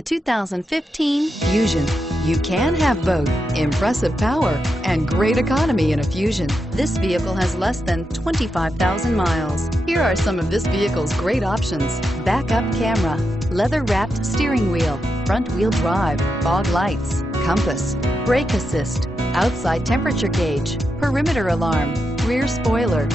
The 2015 Fusion. You can have both impressive power and great economy in a Fusion. This vehicle has less than 25,000 miles. Here are some of this vehicle's great options. Backup camera, leather wrapped steering wheel, front wheel drive, fog lights, compass, brake assist, outside temperature gauge, perimeter alarm, rear spoiler.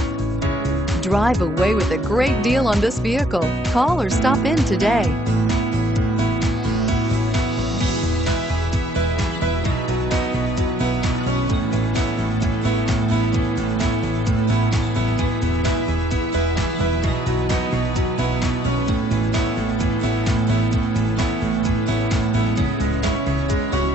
Drive away with a great deal on this vehicle. Call or stop in today.